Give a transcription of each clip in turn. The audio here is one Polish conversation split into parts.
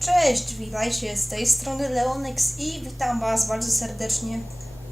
Cześć, witajcie z tej strony Leonex i witam Was bardzo serdecznie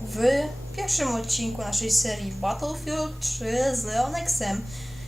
w pierwszym odcinku naszej serii Battlefield 3 z Leonexem.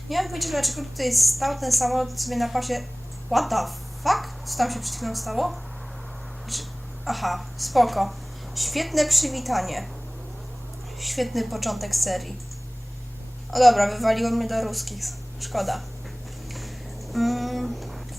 Nie wiem powiedzieć dlaczego tutaj stał ten samolot sobie na pasie. What the fuck? Co tam się przed chwilą stało? Aha, spoko. Świetne przywitanie. Świetny początek serii. O dobra, wywaliło mnie do ruskich. Szkoda. Mm,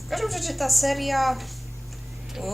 w każdym razie ta seria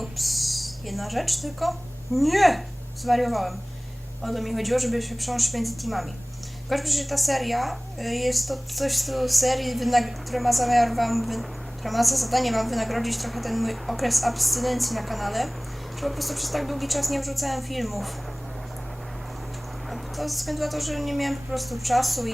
Ups, jedna rzecz tylko? Nie! Zwariowałem. O to mi chodziło, żeby się przełączyć między teamami. W każdym razie ta seria y, jest to coś stylu serii, która ma zamiar wam, wy- która ma za zadanie wam wynagrodzić trochę ten mój okres abstynencji na kanale, że po prostu przez tak długi czas nie wrzucałem filmów. A to ze względu na to, że nie miałem po prostu czasu i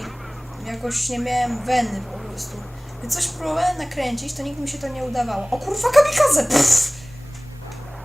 jakoś nie miałem weny po prostu. Gdy coś próbowałem nakręcić, to nigdy mi się to nie udawało. O kurwa, kamikaze! Pff!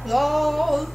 LOL.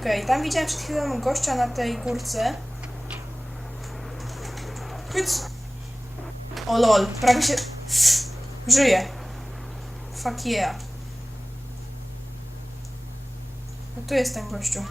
Okej, tam widziałem przed chwilą gościa na tej górce. Hyc. O lol, prawie się... Żyje. Fuck yeah. No tu jest ten gościu.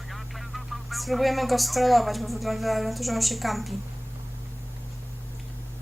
Spróbujemy go strollować, bo wygląda na to, że on się kampi.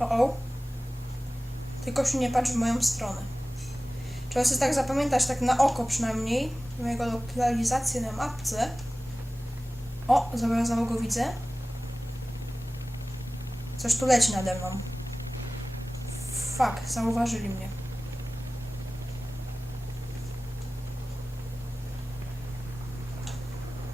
O, o. Tylko się nie patrz w moją stronę. Trzeba sobie tak zapamiętać, tak na oko przynajmniej, mojego lokalizację na mapce. O, zobrazowo go widzę. Coś tu leci nade mną. Fuck, zauważyli mnie.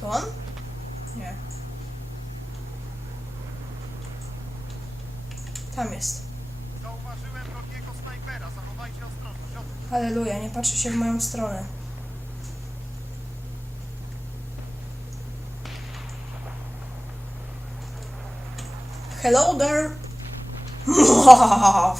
To on? Nie. Tam jest. Zauważyłem wrogiego snajpera, zachowajcie ostrożność. Halleluja, nie patrzy się w moją stronę. Hello there!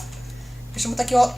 Jeszcze mu takiego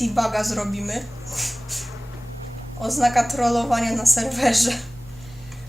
debuga zrobimy. Oznaka trollowania na serwerze.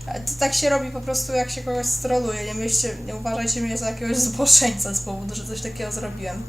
To tak się robi po prostu jak się kogoś stroluje. Nie, myślcie, nie uważajcie mnie za jakiegoś zboczeńca z powodu, że coś takiego zrobiłem.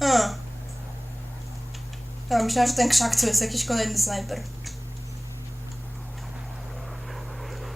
Hmm. Ja myślałam, że ten krzak to jest jakiś kolejny snajper.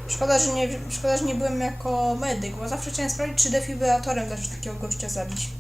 Szkoda, że nie, szkoda, że nie byłem jako medyk, bo zawsze chciałem sprawdzić, czy defibrylatorem da się takiego gościa zabić.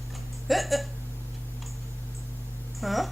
E, e. Ha?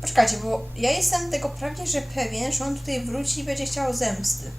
Poczekajcie, bo ja jestem tego prawie, że pewien, że on tutaj wróci i będzie chciał zemsty.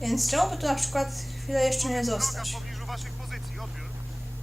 Więc czemu by tu na przykład chwilę jeszcze nie zostać?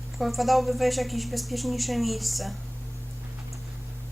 Tylko wypadałoby wejść w jakieś bezpieczniejsze miejsce.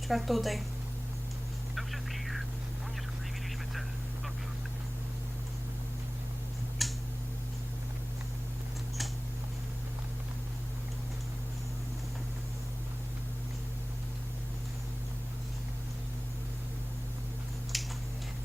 Przykład tutaj. Cel. Odbiór.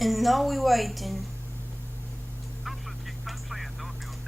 And now we waiting.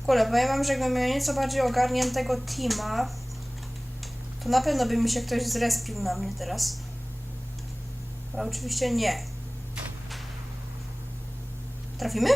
Kurde, powiem wam, że jakbym miał nieco bardziej ogarniętego teama, to na pewno by mi się ktoś zrespił na mnie teraz. Ale oczywiście nie. Trafimy?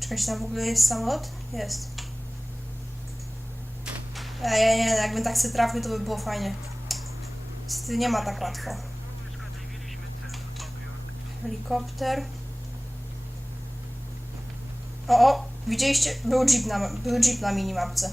Czekajcie, tam w ogóle jest samolot? Jest. Ej, nie, nie, jakbym tak sobie trafił, to by było fajnie. Niestety nie ma tak łatwo. Helikopter. O, o, widzieliście? Był jeep na, był jeep na minimapce.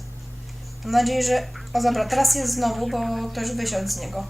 Mam nadzieję, że... O, dobra, teraz jest znowu, bo ktoś wysiadł z niego.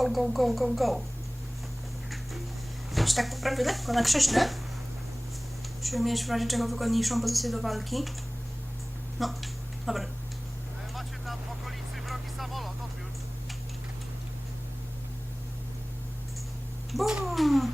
Go, go, go, go, go. Czy tak poprawię lekko na krześle? Żeby mieć w razie czego wygodniejszą pozycję do walki. No, dobra. Macie tam w okolicy wrogi samolot, odbiór. Bum!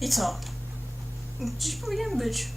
I co? Gdzieś powinien być.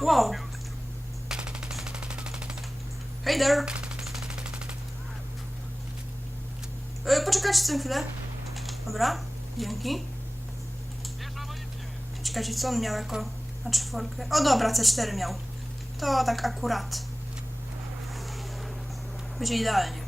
Wow. Hey there! E, poczekajcie z tym chwilę. Dobra, dzięki. Czekajcie, co on miał jako na czworkę? O dobra, C4 miał. To tak akurat. Będzie idealnie.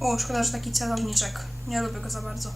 O, szkoda, że taki celowniczek. Nie lubię go za bardzo.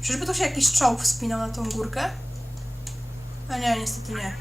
Czyżby tu się jakiś czołg wspinał na tą górkę? A nie, niestety nie.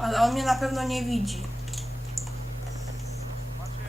Ale on mnie na pewno nie widzi.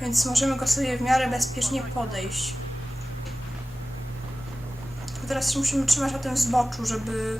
Więc możemy go sobie w miarę bezpiecznie podejść. Teraz się musimy trzymać na tym zboczu, żeby,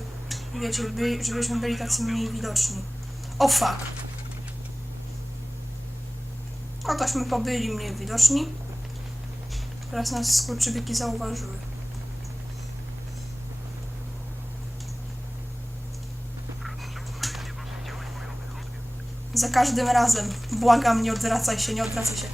wiecie, by, żebyśmy byli tacy mniej widoczni. O fuck! O, tośmy pobyli mniej widoczni. Teraz nas skurczybyki zauważyły. Za każdym razem. Błagam, nie odwracaj się, nie odwracaj się.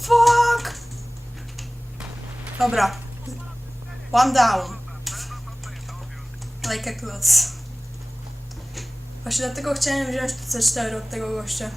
Fuck! Dobra. One down. Like a kloc. Właśnie dlatego chciałem wziąć C4 od tego gościa.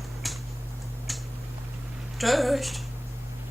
Cześć!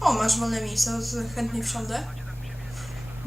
O, masz wolne miejsce, chętnie wsiądę.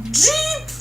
Jeep!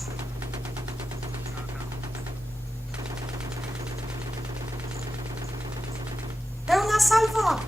Pełna salwa!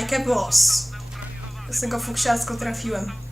Like a boss. Z tego fuksiarsko trafiłem.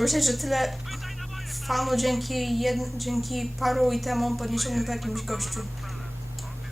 Myślę, że tyle fanu dzięki, jed... dzięki paru itemom podniesionym po jakimś gościu.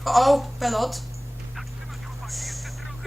O, o, pelot.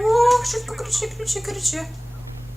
O, szybko krycie, krycie, krycie.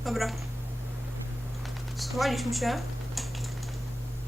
Dobra. Schowaliśmy się.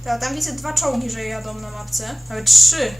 Ja tam widzę dwa czołgi, że jadą na mapce. Nawet trzy.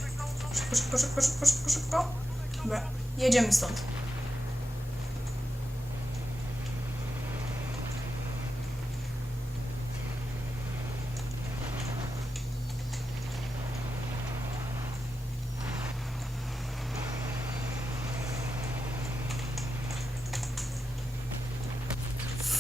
Szybko, szybko, szybko, szybko, szybko, szybko. Dobra, jedziemy stąd.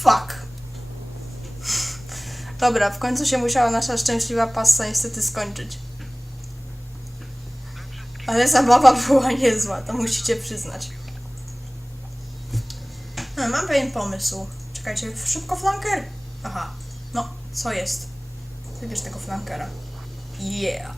Fuck. Dobra, w końcu się musiała nasza szczęśliwa passa niestety skończyć. Ale zabawa była niezła, to musicie przyznać. No, mam pewien pomysł. Czekajcie, szybko flanker! Aha, no, co jest? Wybierz tego flankera. Yeah!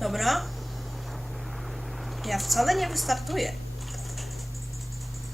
Dobra. Ja wcale nie wystartuję.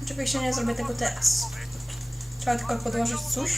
Oczywiście nie zrobię tego teraz. Trzeba tylko podłożyć coś.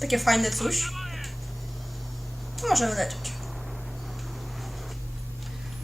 Takie fajne coś. Możemy lecieć.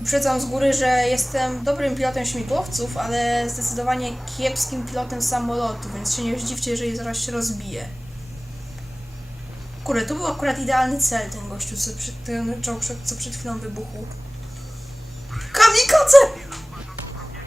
Uprzedzam z góry, że jestem dobrym pilotem śmigłowców, ale zdecydowanie kiepskim pilotem samolotu, więc się nie zdziwcie, jeżeli zaraz się rozbije. Kurde, to był akurat idealny cel, ten gościu, co przed, ten co przed chwilą wybuchł. Kamikaze!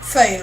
Fail.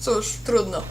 Cóż, trudno.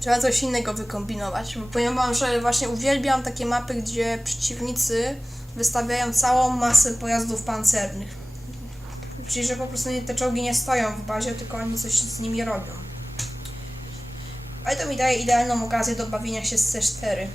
Trzeba coś innego wykombinować, bo powiem że właśnie uwielbiam takie mapy, gdzie przeciwnicy wystawiają całą masę pojazdów pancernych. Czyli, że po prostu te czołgi nie stoją w bazie, tylko oni coś z nimi robią. Ale to mi daje idealną okazję do bawienia się z C4.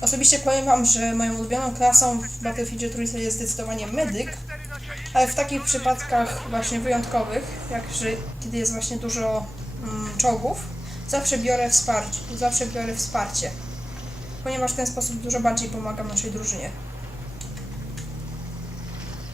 Osobiście powiem wam, że moją ulubioną klasą w Battlefield Trójce jest zdecydowanie medyk, ale w takich przypadkach właśnie wyjątkowych, jak że kiedy jest właśnie dużo mm, czołgów, zawsze biorę wsparcie, zawsze biorę wsparcie. Ponieważ w ten sposób dużo bardziej pomagam naszej drużynie.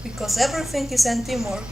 Because everything is in teamwork.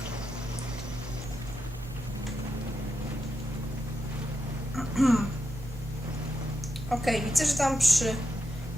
Okej, widzę, że tam przy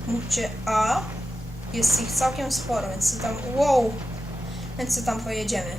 punkcie A jest ich całkiem sporo, więc tam... Wow! Więc tam pojedziemy?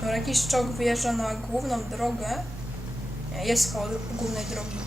Dobra, jakiś czołg wyjeżdża na główną drogę. Jest koło głównej drogi.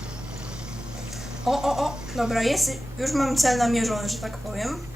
O, o, o! Dobra, jest... Już mam cel namierzony, że tak powiem.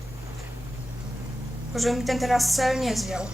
Żeby mi ten teraz cel nie zwiał.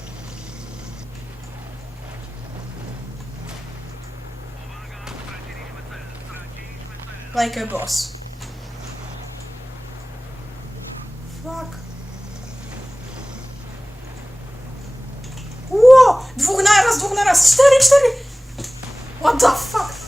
Like a boss. Fuck. Ło! Dwóch naraz, dwóch naraz! Cztery, cztery! What the fuck?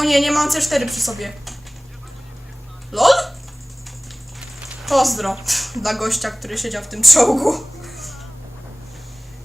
O nie, nie mam C4 przy sobie. LOL? Pozdro dla gościa, który siedział w tym czołgu.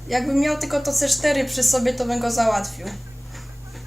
Jakbym miał tylko to C4 przy sobie, to bym go załatwił.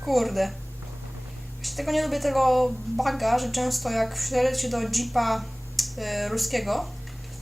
Kurde. Właśnie tego nie lubię tego baga, że często jak wsiadacie do jeepa y, ruskiego,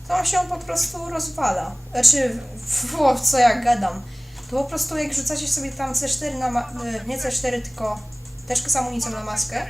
to on się po prostu rozwala. Znaczy, w, co ja gadam. To po prostu jak rzucacie sobie tam C4 na... Y, nie C4, tylko teczkę z amunicją na maskę,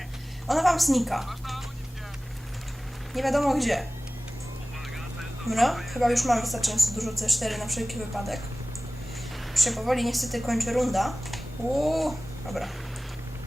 ona wam znika. Nie wiadomo gdzie. Dobra, chyba już mam wystarczająco dużo C4 na wszelki wypadek. Już się powoli niestety kończy runda. Uuu, dobra.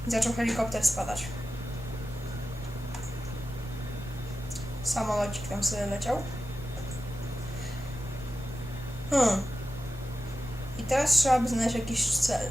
Zaczął helikopter spadać. Samolocik tam sobie leciał. Hmm. I teraz trzeba by znaleźć jakiś cel.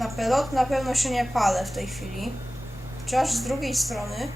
Na pelot na pewno się nie palę w tej chwili. Chociaż z drugiej strony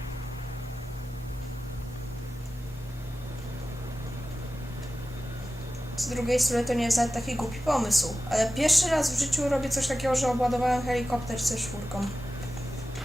Z drugiej strony to nie jest nawet taki głupi pomysł. Ale pierwszy raz w życiu robię coś takiego, że obładowałem helikopter ze czwórką.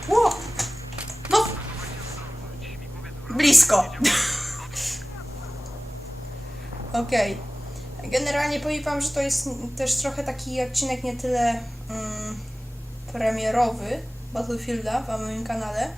Ło! No! Blisko! Okej. Generalnie powiem wam, że to jest też trochę taki odcinek nie tyle mm, premierowy Battlefielda w moim kanale,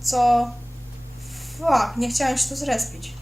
co... Fuck, nie chciałem się tu zrespić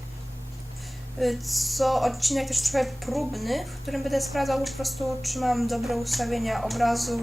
y, co odcinek też trochę próbny, w którym będę sprawdzał po prostu, czy mam dobre ustawienia obrazu,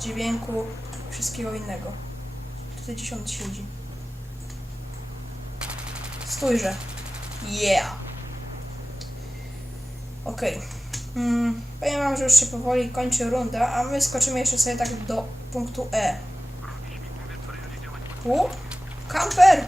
dźwięku, wszystkiego innego. Tutaj on siedzi. Stójże. Yeah! Okej. Mm, powiem wam, że już się powoli kończy runda, a my skoczymy jeszcze sobie tak do punktu E. U? Kamper!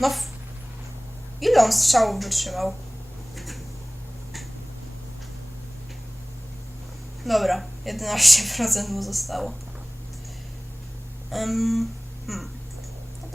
No. f- Ile on strzałów wytrzymał? Dobra, 11% mu zostało. Um, hmm.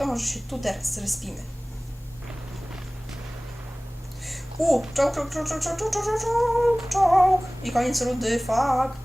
To może się tu teraz zrespimy. U, czołg, czołg, czołg, czołg, czołg, czołg, czołg, czołg. I koniec rundy, fuck.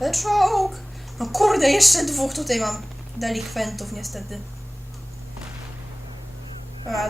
E, Czołg. No kurde, jeszcze dwóch tutaj mam delikwentów niestety.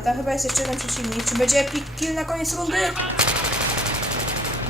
A, chyba jest jeszcze jeden przeciwnik. Czy będzie epic kill na koniec rundy?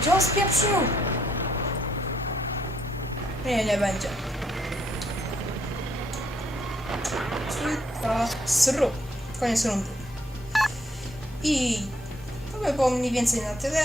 Gdzie on spieprzył? Nie, nie będzie. Dwa, sru. Koniec rundy. I to by było mniej więcej na tyle.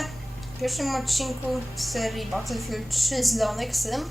W pierwszym odcinku serii Battlefield 3 z Leonexem.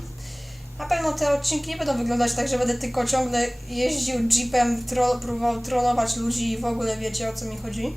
Na pewno te odcinki nie będą wyglądać tak, że będę tylko ciągle jeździł jeepem, tro, próbował trollować ludzi i w ogóle wiecie o co mi chodzi.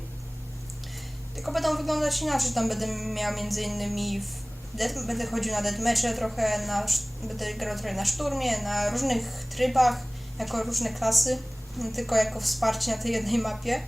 Tylko będą wyglądać inaczej. Tam będę miał między innymi w death, będę chodził na deathmatche trochę, na, będę grał trochę na szturmie, na różnych trybach, jako różne klasy, tylko jako wsparcie na tej jednej mapie.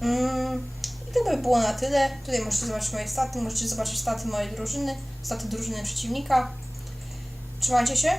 Mm, I to by było na tyle. Tutaj możecie zobaczyć moje staty, możecie zobaczyć staty mojej drużyny, staty drużyny przeciwnika. Trzymajcie się.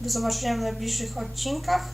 Do zobaczenia w najbliższych odcinkach.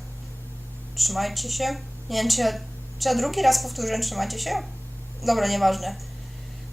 Trzymajcie się. Nie wiem, czy ja, czy ja drugi raz powtórzę, trzymajcie się. Dobra, nieważne.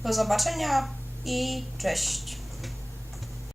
Do zobaczenia i cześć.